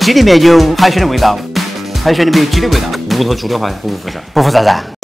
鸡里面有海鲜的味道，海鲜里面有鸡的味道，屋头做的话不复杂。不复杂噻。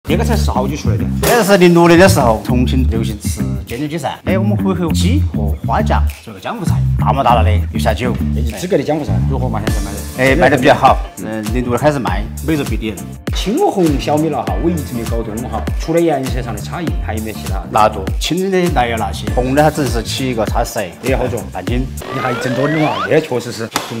这个才是好久出来的。这是零六年的时候，重庆流行吃煎牛鸡噻。哎，我们可以和鸡和花甲做个江湖菜，大模大辣的，又下酒。这是资格的江湖菜，如何嘛？现在卖的？哎，卖的比较好。嗯，零六年开始卖，每日必点。青红小米辣哈，我一直没搞懂哈。除了颜色上的差异，还有没有其他？辣度，青的来要辣些，红的它只是起一个差色。这好重，半斤。你还整多点嘛？这确实是重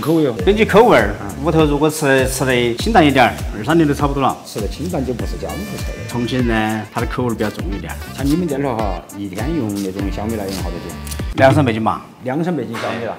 口味哦。根据口味儿，屋头如果吃吃的清淡一点，二三年就差不多了。吃的清淡就不是江湖菜了。重庆呢，它的口味比较重一点。像你们店的话哈，一天用那种小米辣用好多斤？两三百斤嘛。两三百斤小米辣。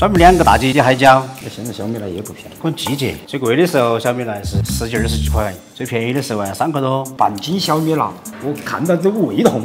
专门两个大姐的海椒，那现在小米辣也不便宜。看季节，最贵的时候小米辣是十几二十几块，最便宜的时候啊三块多。半斤小米辣，我看到都胃痛。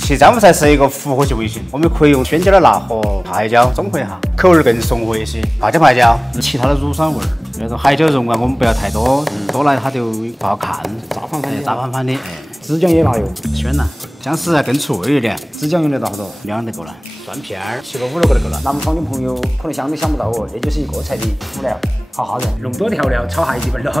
其实江湖菜是一个复合型味型，我们可以用鲜椒的辣和海椒综合一下，口味更松和一些。辣椒排椒，其他的乳酸味儿，那种海椒蓉啊，我们不要太多，多了它就不好看，炸翻翻的。炸翻翻的，哎。枝姜也辣哟，鲜呐，姜丝啊更出味一点。枝姜用得到好多？两就够了。蒜片儿七个五六个就够了。南方的朋友可能想都想不到哦，这就是一个菜的辅料，好吓人。那么多调料炒蟹一般都好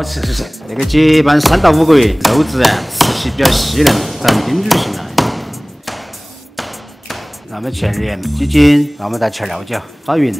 吃，是不是？那个鸡一般三到五个月，肉质啊吃起比较细嫩，咱叮煮型啊。那么切盐鸡精，那我们再切料酒，抓匀，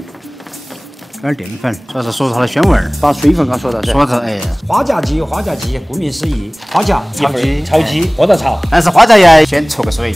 点淀粉，主要是锁住它的鲜味儿，把水分给它锁到噻。锁住，哎。花甲鸡，花甲鸡，顾名思义，花甲炒鸡，炒鸡，锅头炒。但是花甲要先焯个水。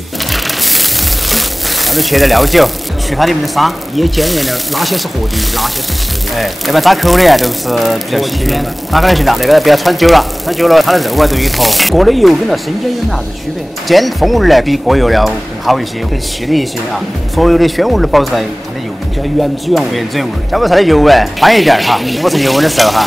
切点料酒，去它里面的沙。也检验了哪些是活的，哪些是死的。哎，要不然扎口的啊，都是比较新鲜的。打开就行了，那个不要穿久了，穿久了它的肉啊都一坨。过的油跟那生煎有没啥子区别？煎风味呢比过油要更好一些，更细腻一些啊。所有的鲜味都保持在它的油里，叫原汁原味。原汁原味。加不它的油哎，翻一点哈，五成油温的时候哈。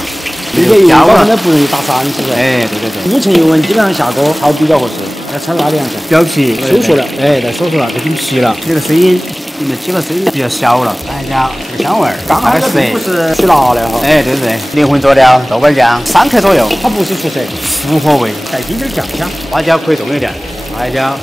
这个油本身不容易打散，是不是？哎，对对对。五成油温基本上下锅炒比较合适。要炒哪里样子？表皮收缩了，哎，来收缩了，这经皮了。这个声音，里面基本声音比较小了。大家这个香味儿，刚开始不是去辣的哈。哎，对对对。灵魂佐料豆瓣酱三克左右，它不是出色，复合味，带丁点酱香。花椒可以重一点，花椒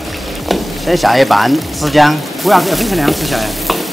先下一半，生姜。为啥子要分成两次下呀？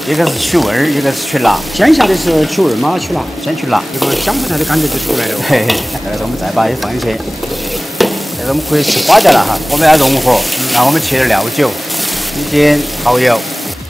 一个是去味儿，一个是去辣。先下的是去味儿吗？去辣？先去辣，这个江湖菜的感觉就出来了。嘿嘿，然后我们再把它放进去。我们可以吃花椒了哈，我们要融合，然后我们切点料酒，一点蚝油，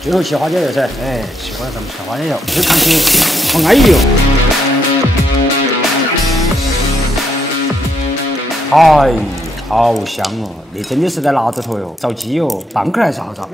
最后切花椒油噻。哎，切花咱们切花椒油，这看起好安逸哟。哎，好香哦！那真的是在辣子头哟，着鸡哟，半颗还是好着？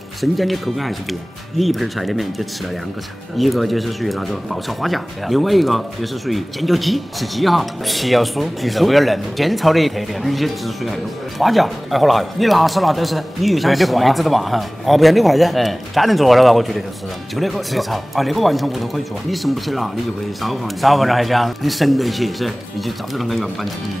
生煎的口感还是不一样。你一盘菜里面就吃了两个菜，一个就是属于那个爆炒花甲，另外一个就是属于尖椒鸡，吃鸡哈，皮要酥，肉要嫩，煎炒的特点，而且汁水还多。花甲哎好辣哟，你辣是辣，但是你又想吃筷子的嘛哈？哦，不要你筷子。哎，家人做的话，我觉得就是就那个吃炒啊，那个完全屋头可以做。你剩不起辣，你就可以少放点，少放点海椒，你省得起是，你就照着那个原版嗯。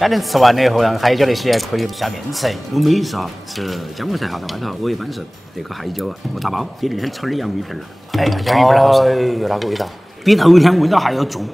家人吃完了以后，让海椒那些可以下面吃。我每次啊吃江湖菜哈，在外头我一般是这个海我打包，第二天炒的洋芋片了。哎呀，洋芋片好吃。哎呦，那个味道，比头一天味道还要重。